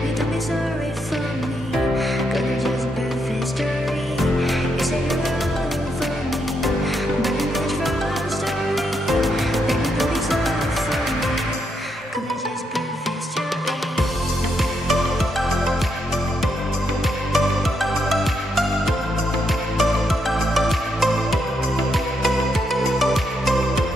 Baby, don't be sorry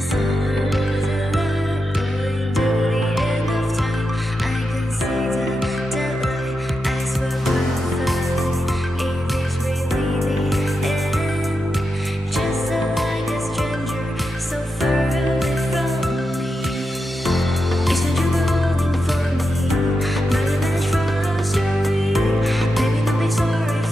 Sao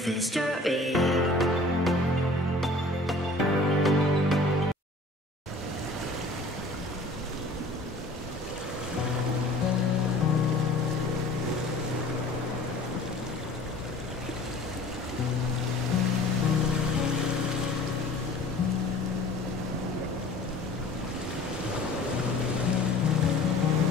Fish to eat.